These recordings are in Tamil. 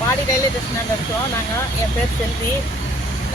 பாடி ரயில்வே ஸ்டேஷனில் இருக்கோம். நாங்கள் என் பேர் செல்வி.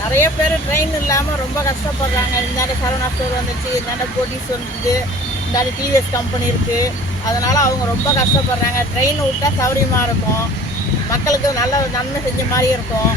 நிறைய பேர் ட்ரெயின் இல்லாமல் ரொம்ப கஷ்டப்படுறாங்க. இந்தாண்ட சரவணா ஸ்டோர் வந்துச்சு இந்தாண்ட போட்டீஸ் வந்துச்சு இந்தாண்ட டிவிஎஸ் கம்பெனி இருக்குது அதனால் அவங்க ரொம்ப கஷ்டப்படுறாங்க. ட்ரெயின் விட்டா சௌரியமாக இருக்கும். மக்களுக்கு நல்ல நன்மை செஞ்ச மாதிரி இருக்கும்.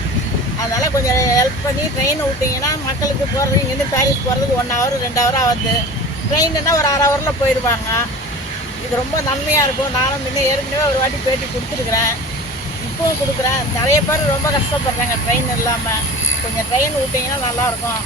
அதனால் கொஞ்சம் ஹெல்ப் பண்ணி ட்ரெயின் விட்டிங்கன்னா மக்களுக்கு போகிறது இங்கேருந்து பேரிஸ் போகிறதுக்கு ஒன் ஹவர் ரெண்டு ஹவர் ஆகுது. ட்ரெயின்னா ஒரு அரை ஹவரில் போயிடுவாங்க இது ரொம்ப நன்மையாக இருக்கும். நானும் முன்ன ஏற்கனவே ஒரு வாட்டி பேட்டி கொடுத்துருக்குறேன். இப்பவும் கொடுக்குறேன். நிறைய பேர் ரொம்ப கஷ்டப்படுறாங்க. ட்ரெயின் இல்லாமல் கொஞ்சம் ட்ரெயின் விட்டிங்கன்னா நல்லாயிருக்கும்.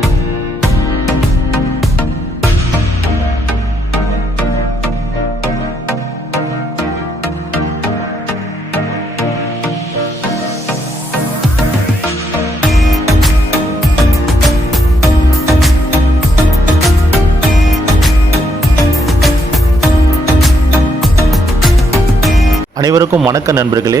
அனைவருக்கும் வணக்க நண்பர்களே.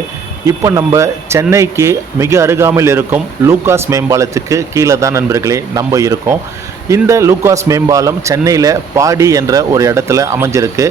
இப்போ நம்ம சென்னைக்கு மிக அருகாமையில் இருக்கும் லூகாஸ் மேம்பாலத்துக்கு கீழே தான் நண்பர்களே நம்ம இருக்கோம். இந்த லூகாஸ் மேம்பாலம் சென்னையில் பாடி என்ற ஒரு இடத்துல அமைஞ்சிருக்கு.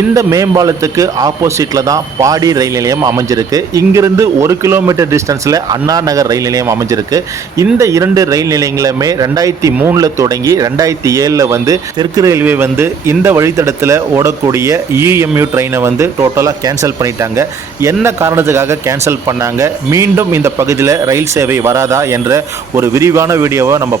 இந்த மேம்பாலத்துக்கு ஆப்போசிட்டில் தான் பாடி ரயில் நிலையம் அமைஞ்சிருக்கு. இங்கிருந்து ஒரு கிலோமீட்டர் டிஸ்டன்ஸில் அண்ணா நகர் ரயில் நிலையம் அமைஞ்சிருக்கு. இந்த இரண்டு ரயில் நிலையங்களுமே ரெண்டாயிரத்தி மூணில் தொடங்கி ரெண்டாயிரத்தி ஏழில் வந்து தெற்கு ரயில்வே வந்து இந்த வழித்தடத்தில் ஓடக்கூடிய இஎம்யூ ட்ரெயினை வந்து டோட்டலாக கேன்சல் பண்ணிட்டாங்க. என்ன காரணத்துக்காக கேன்சல் பண்ணாங்க? மீண்டும் இந்த பகுதியில் ரயில் சேவை வராதா என்ற ஒரு விரிவான வீடியோவை நம்ம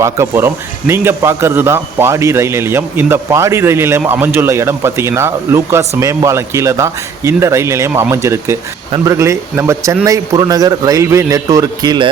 பார்க்க போகிறோம் நீங்கள் பார்க்கறது தான் பாடி ரயில் நிலையம். இந்த பாடி ரயில் நிலையம் அமைஞ்சுள்ள இடம் பார்த்தீங்கன்னா லூகாஸ் மேம்பாலம் கீழே தான் இந்த ரயில் நிலையம் அமைஞ்சிருக்கு. நண்பர்களே நம்ம சென்னை புறநகர் ரயில்வே நெட்வொர்க் கீழே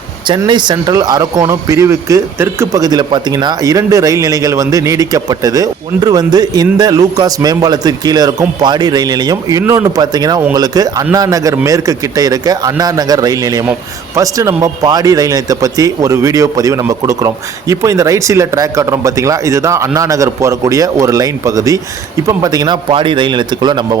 சென்னை சென்ட்ரல் அரக்கோணம் பிரிவுக்கு தெற்கு பகுதியில் பார்த்தீங்கன்னா இரண்டு ரயில் நிலையங்கள் வந்து நீடிக்கப்பட்டது. ஒன்று வந்து இந்த லூகாஸ் மேம்பாலத்துக்கு கீழே இருக்கும் பாடி ரயில் நிலையம். இன்னொன்று பார்த்தீங்கன்னா உங்களுக்கு அண்ணா நகர் மேற்கு கிட்ட இருக்க அண்ணா நகர் ரயில் நிலையமும். ஃபஸ்ட்டு நம்ம பாடி ரயில் நிலையத்தை பற்றி ஒரு வீடியோ பதிவு நம்ம கொடுக்குறோம். இப்போ இந்த ரைட் சைடில் ட்ராக் காட்டுறோம் பார்த்தீங்களா இதுதான் அண்ணா நகர் போகக்கூடிய ஒரு லைன் பகுதி. இப்போ பார்த்தீங்கன்னா பாடி ரயில் நிலையத்துக்குள்ளே நம்ம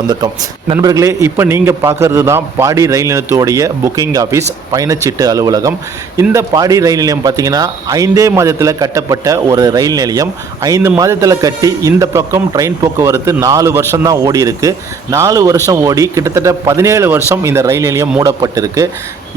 வந்துட்டோம். நண்பர்களே இப்போ நீங்கள் பார்க்குறது தான் பாடி ரயில் நிலையத்துடைய புக்கிங் ஆஃபீஸ் பயணச்சீட்டு அலுவலகம். இந்த பாடி ரயில் நிலையம் பார்த்தீங்கன்னா ஐந்தே மாதத்தில் கட்டப்பட்ட ஒரு ரயில் நிலையம். ஐந்து மாதத்தில் கட்டி இந்த பக்கம் ட்ரெயின் போக்குவரத்து நாலு வருஷம் தான் ஓடி இருக்கு. நாலு வருஷம் ஓடி கிட்டத்தட்ட பதினேழு வருஷம் இந்த ரயில் நிலையம் மூடப்பட்டிருக்கு.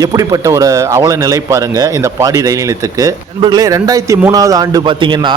எப்படிப்பட்ட ஒரு அவல நிலை பாருங்க இந்த பாடி ரயில் நிலையத்துக்கு. நண்பர்களே ரெண்டாயிரத்தி மூணாவது ஆண்டு பார்த்தீங்கன்னா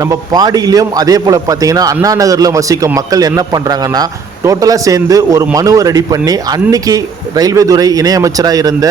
நம்ம பாடியிலையும் அதே போல் பார்த்தீங்கன்னா அண்ணா நகரில் வசிக்கும் மக்கள் என்ன பண்ணுறாங்கன்னா டோட்டலாக சேர்ந்து ஒரு மனுவை ரெடி பண்ணி அன்னைக்கு ரயில்வே துறை இணையமைச்சராக இருந்த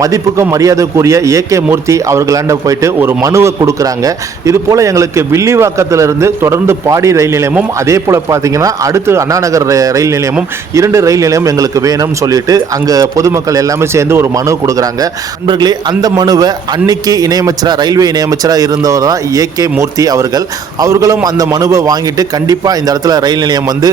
மதிப்புக்கும் மரியாதைக்குரிய ஏகே மூர்த்தி அவர்களாண்ட போயிட்டு ஒரு மனுவை கொடுக்குறாங்க. இது போல் எங்களுக்கு வில்லிவாக்கத்திலிருந்து தொடர்ந்து பாடி ரயில் நிலையமும் அதே போல் பார்த்தீங்கன்னா அடுத்து அண்ணாநகர் ரயில் நிலையமும் இரண்டு ரயில் நிலையம் எங்களுக்கு வேணும்னு சொல்லிட்டு அங்கே பொதுமக்கள் எல்லாமே சேர்ந்து ஒரு மனு கொடுக்குறாங்க. நண்பர்களே அந்த மனுவை அன்னைக்கு இணையமைச்சராக ரயில்வே இணையமைச்சராக இருந்தவர் தான் ஏகே மூர்த்தி அவர்கள். அவர்களும் அந்த மனுவை வாங்கிட்டு கண்டிப்பாக இந்த இடத்துல ரயில் நிலையம் வந்து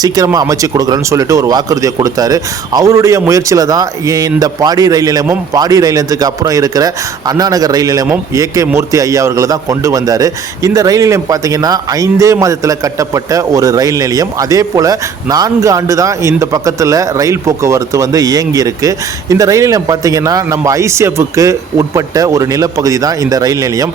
சீக்கிரமாக அமைச்சு கொடுக்குறேன்னு சொல்லிட்டு ஒரு வாக்குறுதியை கொடுத்தாரு. அவருடைய முயற்சியில் தான் இந்த பாடி ரயில் நிலையமும் பாடி ரயில் நிலையத்துக்கு அப்புறம் இருக்கிற அண்ணாநகர் ரயில் நிலையமும் ஏகே மூர்த்தி ஐயா அவர்கள் தான் கொண்டு வந்தார். இந்த ரயில் நிலையம் பார்த்தீங்கன்னா ஐந்தே மாதத்தில் கட்டப்பட்ட ஒரு ரயில் நிலையம். அதே போல் நான்கு ஆண்டு தான் இந்த பக்கத்தில் ரயில் போக்குவரத்து வந்து இயங்கி இருக்கு. இந்த ரயில் நிலையம் பார்த்தீங்கன்னா நம்ம ஐசிஎஃப்க்கு உட்பட்ட ஒரு நிலப்பகுதி தான் இந்த ரயில் நிலையம்.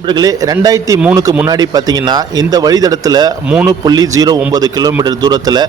இவர்களே ரெண்டாயிரத்தி மூணுக்கு முன்னாடி பார்த்தீங்கன்னா இந்த வழித்தடத்தில் மூணு புள்ளி ஜீரோ ஒன்பது கிலோமீட்டர் தூரத்தில்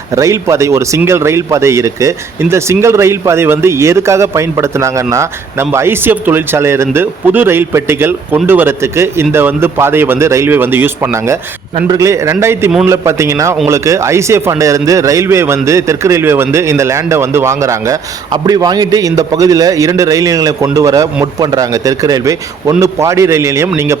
ரயில் பாதை ஒரு சிங்கிள் ரயில் பாதை இருக்கு. இந்த சிங்கிள் ரயில் பாதை வந்து எதுக்காக பயன்படுத்தினாங்கன்னா நம்ம ஐசிஎஃப் தொழிற்சாலையிலிருந்து புது ரயில் பெட்டிகள் கொண்டு வரத்துக்கு இந்த வந்து பாதையை வந்து ரயில்வே வந்து யூஸ் பண்ணாங்க. நண்பர்களே ரெண்டாயிரத்தி மூணில் பார்த்தீங்கன்னா உங்களுக்கு ஐசிஎஃப் ஃபண்டை இருந்து ரயில்வே வந்து தெற்கு ரயில்வே வந்து இந்த லேண்டை வந்து வாங்குறாங்க. அப்படி வாங்கிட்டு இந்த பகுதியில் இரண்டு ரயில் நிலையங்களை கொண்டு வர முற்பண்றாங்க தெற்கு ரயில்வே ஒன்று பாடி ரயில் நிலையம் நீங்கள்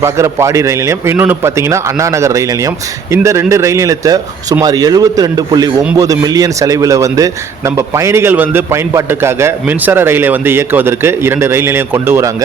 பார்க்குற பாடி ரயில் நிலையம் இன்னொன்று பார்த்தீங்கன்னா அண்ணாநகர் ரயில் நிலையம் இந்த ரெண்டு ரயில் நிலையத்தை சுமார் எழுபத்தி ரெண்டு புள்ளி ஒம்பது மில்லியன் செலவில் வந்து நம்ம பயணிகள் வந்து பயன்பாட்டுக்காக மின்சார ரயிலை வந்து இயக்குவதற்கு இரண்டு ரயில் நிலையம் கொண்டு வராங்க.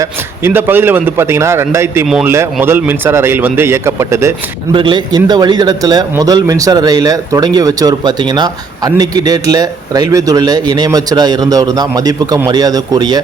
இந்த பகுதியில் வந்து பார்த்தீங்கன்னா ரெண்டாயிரத்தி மூணில் முதல் மின்சார ரயில் வந்து இயக்கப்பட்டது. நண்பர்களே இந்த வழித்தடத்தில் முதல் மின்சார ரயிலை தொடங்கி வச்சவர் பார்த்தீங்கன்னா அன்னைக்கு டேட்டில் ரயில்வே துறையில் இணையமைச்சராக இருந்தவர் தான் மதிப்புக்கும் மரியாதைக்குரிய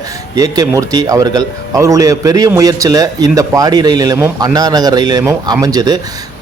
ஏ கே மூர்த்தி அவர்கள். அவருடைய பெரிய முயற்சியில் இந்த பாடி ரயில் நிலையமும் அண்ணா நகர் ரயில் நிலையமும் அமைஞ்சது.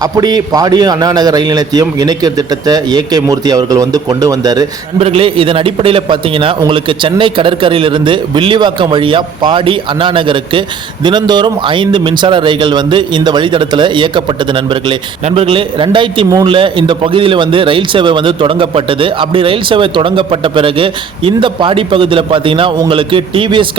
அப்படி பாடியும் அண்ணாநகர் ரயில் நிலையத்தையும் இணைக்கிற திட்டத்தை ஏகே மூர்த்தி அவர்கள் வந்து கொண்டு வந்தார். நண்பர்களே இதன் அடிப்படையில் பார்த்தீங்கன்னா உங்களுக்கு சென்னை கடற்கரையிலிருந்து வில்லிவாக்கம் வழியாக பாடி அண்ணாநகருக்கு தினந்தோறும் ஐந்து மின்சார ரயில்கள் வந்து இந்த வழித்தடத்தில் இயக்கப்பட்டது நண்பர்களே. நண்பர்களே ரெண்டாயிரத்தி மூணில் இந்த பகுதியில் வந்து ரயில் சேவை வந்து தொடங்கப்பட்டது. அப்படி ரயில் சேவை தொடங்கப்பட்ட பிறகு இந்த பாடி பகுதியில் பார்த்தீங்கன்னா உங்களுக்கு டிவிஎஸ்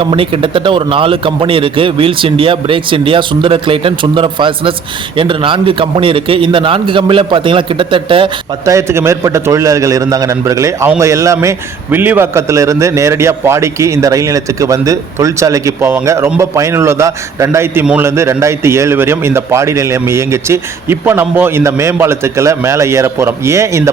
கம்பெனி கிட்டத்தட்ட ஒரு நாலு கம்பெனி இருக்குது wheels India brakes India Sundaram Clayton Sundaram fasteners என்ற நான்கு கம்பெனி இருக்குது இந்த நான்கு கம்பெனியில் பார்த்தீங்கன்னா கிட்டத்தட்ட பத்தாயிரத்துக்கு மேற்பட்ட தொழிலாளர்கள் இருந்தாங்க நண்பர்களே. அவங்க எல்லாமே வில்லிவாக்கத்திலிருந்து நேரடியாக பாடிக்கு இந்த ரயில் நிலையத்துக்கு வந்து தொழிற்சாலைக்கு போவாங்க. ரொம்ப பயனுள்ளதாக ரெண்டாயிரத்தி மூணுலேருந்து ரெண்டாயிரத்தி ஏழு வரையும் இந்த பாடி நிலையம் இயங்குச்சு. இப்போ நம்ம இந்த மேம்பாலத்துக்குள்ள மேலே ஏற போகிறோம் ஏன் இந்த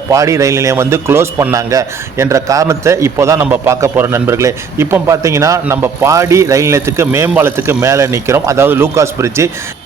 பாடி ரயில் நிலையம் வந்து க்ளோஸ் பண்ணாங்க என்ற காரணத்தை இப்போ தான் நம்ம பார்க்க போகிறோம் நண்பர்களே. இப்போ பார்த்தீங்கன்னா நம்ம பாடி ரயில் நிலையத்துக்கு மேம்பாலத்துக்கு மேலே நிற்கிறோம் அதாவது லூகாஸ் பிரிட்ஜ்.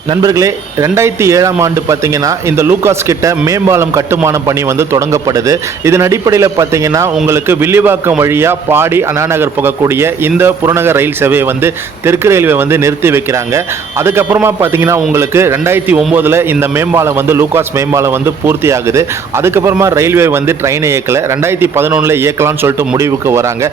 நண்பர்களே ரெண்டாயிரத்தி ஏழாம் ஆண்டு பார்த்தீங்கன்னா இந்த லூகாஸ் கிட்ட மேம்பாலம் கட்டுமான பணி வந்து தொடங்கப்படுது. இதன் அடிப்படையில் பார்த்தீங்கன்னா உங்களுக்கு வில்லிவாக்கம் வழியாக பாடி அண்ணாநகர் போகக்கூடிய இந்த புறநகர் ரயில் சேவையை வந்து தெற்கு ரயில்வே வந்து நிறுத்தி வைக்கிறாங்க. அதுக்கப்புறமா பார்த்தீங்கன்னா உங்களுக்கு ரெண்டாயிரத்தி ஒம்போதில் இந்த மேம்பாலம் வந்து லூகாஸ் மேம்பாலம் வந்து பூர்த்தி ஆகுது அதுக்கப்புறமா ரயில்வே வந்து ட்ரெயினை இயக்கலை. ரெண்டாயிரத்தி பதினொன்றில் இயக்கலாம்னு சொல்லிட்டு முடிவுக்கு வராங்க.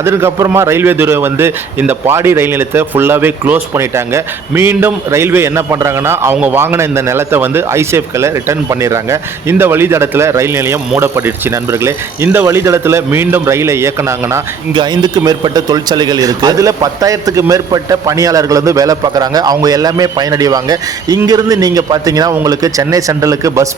அதுக்கப்புறமா ரயில்வே துறை வந்து இந்த பாடி ரயில் நிலையத்தை ஃபுல்லாகவே க்ளோஸ் பண்ணிட்டாங்க. மீண்டும் ரயில்வே என்ன பண்ணுறாங்கன்னா அவங்க வாங்கின இந்த நிலத்தை வந்து ஐசிஎஃப்களை ரிட்டர்ன் பண்ணிடுறாங்க. இந்த வழித்தடத்தில் ரயில் நிலையம் மூடப்பட்டுடுச்சு நண்பர்களே. இந்த வழித்தடத்தில் மீண்டும் ரயிலை இயக்குனாங்கன்னா இங்கே ஐந்துக்கு மேற்பட்ட தொழிற்சாலைகள் இருக்குது அதில் பத்தாயிரத்துக்கு மேற்பட்ட பணியாளர்கள் வந்து வேலை பார்க்குறாங்க. அவங்க எல்லாமே பயனடைவாங்க. இங்கிருந்து நீங்கள் பார்த்தீங்கன்னா உங்களுக்கு சென்னை சென்ட்ரலுக்கு பஸ்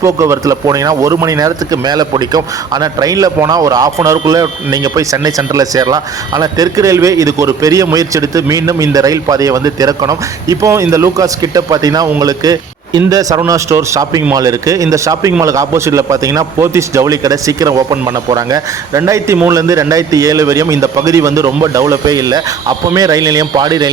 போக்குவரத்தில் போனீங்கன்னா ஒரு மணி நேரத்துக்கு மேலே பிடிக்கும். ஆனால் ட்ரெயினில் போனால் ஒரு ஆஃப் அன் ஹவருக்குள்ளே நீங்கள் போய் சென்னை சென்ட்ரலில் சேரலாம். ஆனால் தெற்கு ரயில்வே இதுக்கு ஒரு பெரிய முயற்சி எடுத்து மீண்டும் இந்த ரயில் பாதையை வந்து திறக்கணும். இப்போ இந்த லூகாஸ் கிட்ட பார்த்தீங்கன்னா உங்களுக்கு இந்த சரவணா ஸ்டோர் ஷாப்பிங் மால் இருக்குது இந்த ஷாப்பிங் மாலுக்கு ஆப்போசிட்டில் பார்த்தீங்கன்னா போத்திஸ் ஜவுளி கடை சீக்கிரம் ஓப்பன் பண்ண போகிறாங்க ரெண்டாயிரத்தி மூணுலேருந்து ரெண்டாயிரத்தி ஏழு வரையும் இந்த பகுதி வந்து ரொம்ப டெவலப்பே இல்லை. அப்போவுமே ரயில் நிலையம் பாடி ரயில்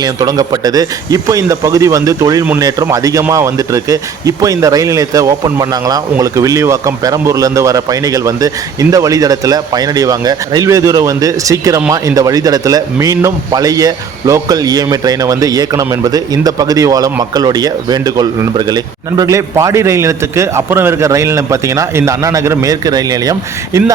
நிலையம் தொடங்கப்பட்டது. இப்போ இந்த பகுதி வந்து தொழில் முன்னேற்றம் அதிகமாக வந்துட்டுருக்கு இப்போ இந்த ரயில் நிலையத்தை ஓப்பன் பண்ணாங்களாம் உங்களுக்கு வில்லிவாக்கம் பெரம்பூர்லேருந்து வர பயணிகள் வந்து இந்த வழித்தடத்தில் பயனடைவாங்க. ரயில்வே தூரம் வந்து சீக்கிரமாக இந்த வழித்தடத்தில் மீண்டும் பழைய லோக்கல் இஎம்ஐ ட்ரெயினை வந்து இயக்கணும் என்பது இந்த பகுதி வாழும் மக்களுடைய வேண்டுகோள் நண்பர்களே. நண்பர்களே பாடி ரயில் நிலையத்துக்கு அப்புறம் இருக்கிற ரயில் நிலையம் பார்த்தீங்கன்னா இந்த அண்ணா நகர் மேற்கு ரயில் நிலையம். இந்த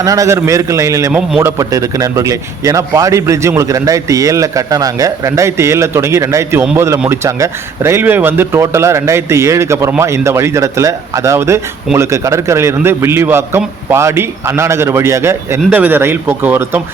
அண்ணா நகர் மேற்கு ரயில் நிலையமும் மூடப்பட்டு இருக்கு நண்பர்களே. ஏன்னா பாடி பிரிட்ஜ் உங்களுக்கு ரெண்டாயிரத்தி ஏழில் கட்டினாங்க. ரெண்டாயிரத்தி ஏழில் தொடங்கி ரெண்டாயிரத்தி ஒம்போதில் முடித்தாங்க ரயில்வே வந்து டோட்டலாக ரெண்டாயிரத்தி ஏழுக்கு அப்புறமா இந்த வழித்தடத்தில் அதாவது உங்களுக்கு கடற்கரையிலிருந்து வில்லிவாக்கம் பாடி அண்ணாநகர் வழியாக எந்தவித ரயில் போக்குவரத்தும்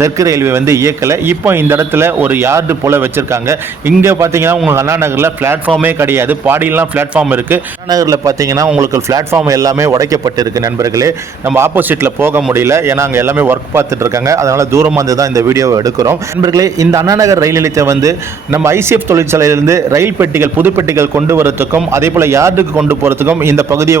தெற்கு ரயில்வே வந்து இயக்கலை. இப்போ இந்த இடத்துல ஒரு யார்டு போல் வச்சுருக்காங்க. இங்கே பார்த்தீங்கன்னா உங்களுக்கு அண்ணா நகரில் பிளாட்ஃபார்மே கிடையாது. பாடியெல்லாம் பிளாட்ஃபார்ம் இருக்குது அண்ணா நகரில் பார்த்தீங்கன்னா உங்களுக்கு பிளாட்ஃபார்ம் எல்லாமே உடைக்கப்பட்டிருக்கு நண்பர்களே. நம்ம ஆப்போசிட்டில் போக முடியல. ஏன்னா அங்கே எல்லாமே ஒர்க் பார்த்துட்டு இருக்காங்க. அதனால் தூரமாக இருந்து தான் இந்த வீடியோவை எடுக்கிறோம். நண்பர்களே இந்த அண்ணா நகர் ரயில் நிலையத்தை வந்து நம்ம ஐசிஎஃப் தொழிற்சாலையிலிருந்து ரயில் பெட்டிகள் புது பெட்டிகள் கொண்டு வரத்துக்கும் அதே போல் யார்டுக்கு கொண்டு போகிறதுக்கும் இந்த பகுதியை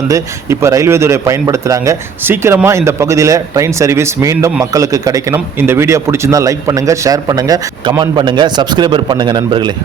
வந்து இப்போ ரயில்வே துறை பயன்படுத்துகிறாங்க சீக்கிரமாக இந்த பகுதியில் ட்ரெயின் சர்வீஸ் மீண்டும் மக்களுக்கு கிடைக்கணும். இந்த வீடியோ பிடிச்சிருந்தா லைக் பண்ணுங்கள் ஷேர் பண்ணுங்கள் கமெண்ட் பண்ணுங்கள் சப்ஸ்கிரைபர் பண்ணுங்கள் நண்பர்களே.